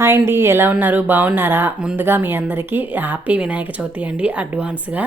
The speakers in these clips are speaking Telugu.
హాయ్ అండి ఎలా ఉన్నారు? బాగున్నారా? ముందుగా మీ అందరికీ హ్యాపీ వినాయక చవితి అండి అడ్వాన్స్గా.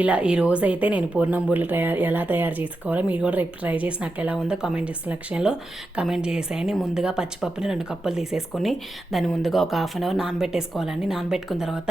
ఇలా ఈ రోజు అయితే నేను పూర్ణంబూర్లు తయారు ఎలా తయారు చేసుకోవాలో మీరు కూడా రేపు ట్రై చేసి నాకు ఎలా ఉందో కామెంట్ చేసిన లక్ష్యంలో కామెంట్ చేసేయండి. ముందుగా పచ్చిపప్పుని రెండు కప్పులు తీసేసుకొని దాన్ని ముందుగా ఒక హాఫ్ అన్ అవర్ నానబెట్టేసుకోవాలండి. నానబెట్టుకున్న తర్వాత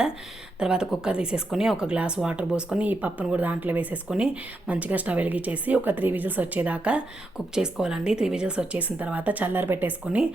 తర్వాత కుక్కర్ తీసేసుకొని ఒక గ్లాస్ వాటర్ పోసుకొని ఈ పప్పును కూడా దాంట్లో వేసేసుకొని మంచిగా స్టవ్ వెలిగించేసి ఒక త్రీ విజిల్స్ వచ్చేదాకా కుక్ చేసుకోవాలండి. త్రీ విజిల్స్ వచ్చేసిన తర్వాత చల్లారి పెట్టేసుకొని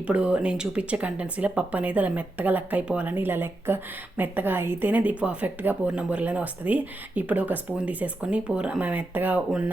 ఇప్పుడు నేను చూపించే కంటెంట్స్ ఇలా పప్పు అనేది అలా మెత్తగా లెక్క అయిపోవాలండి. ఇలా లెక్క మెత్తగా అయితేనే ఇది పర్ఫెక్ట్గా పూర్ణం బూరెలని వస్తుంది. ఇప్పుడు ఒక స్పూన్ తీసేసుకొని పూర మెత్తగా ఉన్న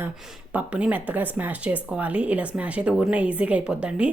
పప్పుని మెత్తగా స్మాష్ చేసుకోవాలి. ఇలా స్మాష్ అయితే ఊరిన ఈజీగా అయిపోద్దండి.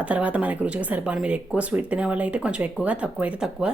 ఆ తర్వాత మనకి రుచిగా సరిపోను మీరు ఎక్కువ స్వీట్ తినే వాళ్ళు అయితే కొంచెం ఎక్కువగా తక్కువ అయితే తక్కువ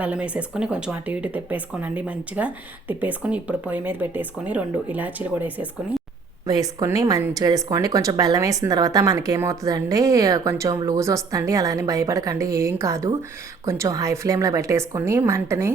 బెల్లం వేసేసుకొని కొంచెం అటు ఇటు తిప్పేసుకోనండి మంచిగా. తిప్పేసుకొని ఇప్పుడు పొయ్యి మీద పెట్టేసుకొని రెండు ఇలాచీలు కూడా వేసేసుకొని వేసుకొని మంచిగా చేసుకోండి. కొంచెం బెల్లం వేసిన తర్వాత మనకేమవుతుందండి కొంచెం లూజ్ వస్తుంది అలానే భయపడకండి ఏం కాదు. కొంచెం హై ఫ్లేమ్లో పెట్టేసుకొని మంటని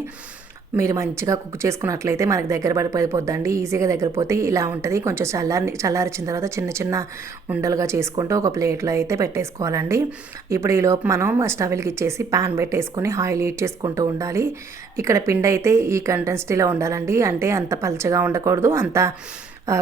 మీరు మంచిగా కుక్ చేసుకున్నట్లయితే మనకి దగ్గర పడిపోద్దండి ఈజీగా దగ్గర పోతే ఇలా ఉంటుంది. కొంచెం చల్లారి చల్లారిచ్చిన తర్వాత చిన్న చిన్న ఉండలుగా చేసుకుంటూ ఒక ప్లేట్లో అయితే పెట్టేసుకోవాలండి. ఇప్పుడు ఈ లోపు మనం స్టవ్ ఇచ్చేసి పాన్ పెట్టేసుకుని ఆయిల్ హీట్ చేసుకుంటూ ఉండాలి. ఇక్కడ పిండి అయితే ఈ కంటెన్సిటీలో ఉండాలండి. అంటే అంత పలచగా ఉండకూడదు. అంత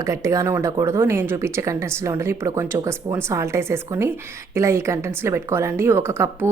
గట్టిగానే ఉండకూడదు. నేను చూపించే కంటెంట్స్లో ఉండాలి. ఇప్పుడు కొంచెం ఒక స్పూన్ సాల్ట్ వేసేసుకొని ఇలా ఈ కంటెంట్స్లో పెట్టుకోవాలండి. ఒక కప్పు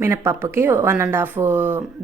మినప్పప్పుకి వన్ అండ్ హాఫ్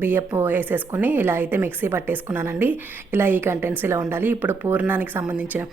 బియ్యపు వేసేసుకుని ఇలా అయితే మిక్సీ పట్టేసుకున్నానండి. ఇలా ఈ కంటెంట్స్ ఇలా ఉండాలి. ఇప్పుడు పూర్ణానికి సంబంధించిన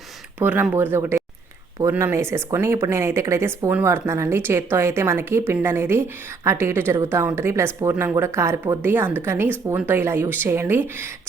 పూర్ణం బూరిది ఒకటి పూర్ణం వేసేసుకొని ఇప్పుడు నేనైతే ఇక్కడైతే స్పూన్ వాడుతున్నానండి. చేత్తో అయితే మనకి పిండి అనేది అటు ఇటు జరుగుతూ ఉంటుంది. ప్లస్ పూర్ణం కూడా కారిపోద్ది. అందుకని స్పూన్తో ఇలా యూస్ చేయండి.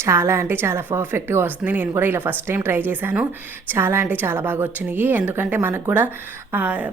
చాలా అంటే చాలా పర్ఫెక్ట్గా వస్తుంది. నేను కూడా ఇలా ఫస్ట్ టైం ట్రై చేశాను. చాలా అంటే చాలా బాగా వచ్చినాయి. ఎందుకంటే మనకు కూడా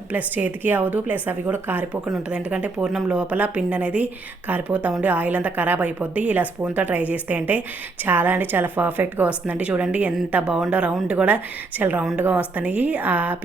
ప్లస్ చేతికి అవదు ప్లస్ అవి కూడా కారిపోకుండా ఉంటుంది. ఎందుకంటే పూర్ణం లోపల పిండి అనేది కారిపోతూ ఉండి ఆయిల్ అంతా ఖరాబ్ అయిపోద్ది. ఇలా స్పూన్తో ట్రై చేస్తే అంటే చాలా అంటే చాలా పర్ఫెక్ట్గా వస్తుందండి. చూడండి ఎంత బాగుండో రౌండ్ కూడా చాలా రౌండ్గా వస్తున్నాయి.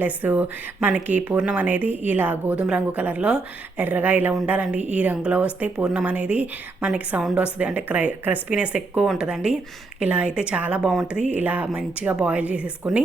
ప్లస్ మనకి పూర్ణం అనేది ఇలా గోధుమ రంగు కలర్లో ఎర్రగా ఇలా ఉండాలండి. ఈ రంగులో వస్తే పూర్ణం అనేది మనకి సౌండ్ వస్తుంది. అంటే క్రై క్రిస్పీనెస్ ఎక్కువ ఉంటుందండి. ఇలా అయితే చాలా బాగుంటుంది. ఇలా మంచిగా బాయిల్ చేసేసుకుని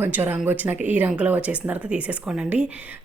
కొంచెం రంగు వచ్చినాక ఈ రంగులో వచ్చేసిన తర్వాత తీసేసుకోండి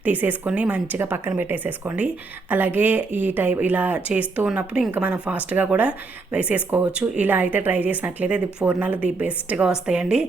తీసేసుకొని మంచిగా పక్కన పెట్టేసేసుకోండి. అలాగే ఈ టైప్ ఇలా చేస్తూ ఉన్నప్పుడు ఇంకా మనం ఫాస్ట్గా కూడా వేసేసుకోవచ్చు. ఇలా అయితే ట్రై చేసినట్లయితే ఇది పూర్ణాలు ది బెస్ట్గా వస్తాయండి.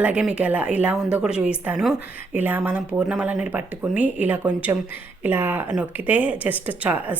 అలాగే మీకు ఎలా ఇలా ఉందో కూడా చూపిస్తాను. ఇలా మనం పూర్ణమాలు అనేది పట్టుకుని ఇలా కొంచెం ఇలా నొక్కితే జస్ట్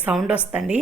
సౌండ్ వస్తుంది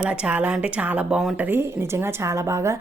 అలా చాలా అంటే చాలా బాగుంటుంది. నిజంగా చాలా బాగా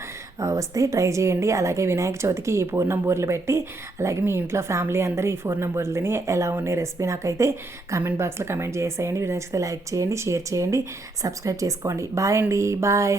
వస్తాయి ట్రై చేయండి. అలాగే వినాయక చవితికి ఈ పూర్ణం బూరెలు పెట్టి అలాగే మీ ఇంట్లో ఫ్యామిలీ అందరూ ఈ పూర్ణం బూరెలు తిని ఎలా ఉన్నాయి రెసిపీ నాకైతే కామెంట్ బాక్స్లో కమెంట్ చేసేయండి. నచ్చితే లైక్ చేయండి షేర్ చేయండి సబ్స్క్రైబ్ చేసుకోండి. బాయ్ అండి. బాయ్.